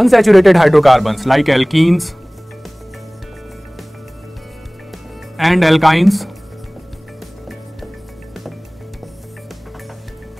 unsaturated hydrocarbons like alkenes and alkynes.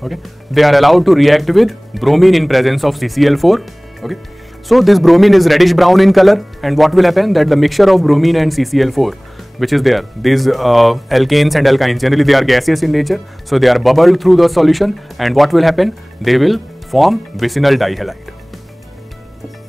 Okay. They are allowed to react with bromine in presence of CCl4 okay. So this bromine is reddish brown in color and what will happen? That the mixture of bromine and CCl4 which is there these uh, alkanes and alkynes generally they are gaseous in nature so they are bubbled through the solution and what will happen? They will form vicinal dihalide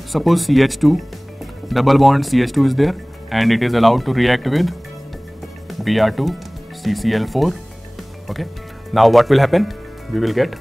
suppose CH2 double bond CH2 is there and it is allowed to react with Br2 CCl4 okay? Now what will happen? We will get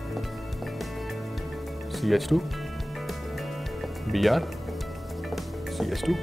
CH2 Br CH2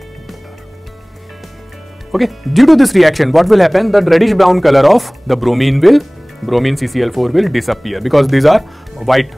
okay due to this reaction what will happen? The reddish brown color of the bromine will bromine CCl4 will disappear because these are white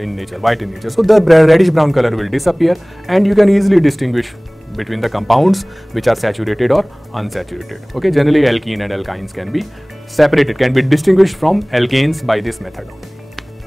in nature white in nature. So the reddish brown color will disappear and you can easily distinguish between the compounds which are saturated or unsaturated. Okay generally alkene and alkynes can be separated can be distinguished from alkanes by this method.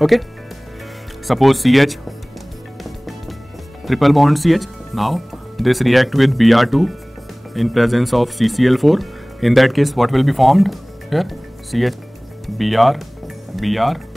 Okay suppose ch triple bond ch now this react with br2 in presence of ccl4 in that case what will be formed here? Ch br br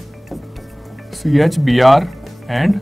ch br and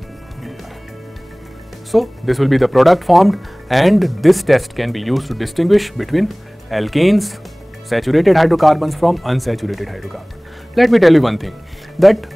so this will be the product formed and this test can be used to distinguish between alkanes, saturated hydrocarbons from unsaturated hydrocarbons. Let me tell you one thing that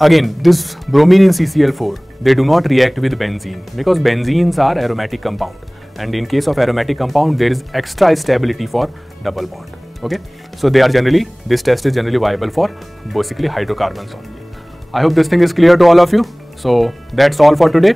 again this bromine in CCl4 they do not react with benzene because benzenes are aromatic compound and in case of aromatic compound there is extra stability for double bond okay so they are generally this test is generally viable for basically hydrocarbons only i hope this thing is clear to all of you. So that's all for today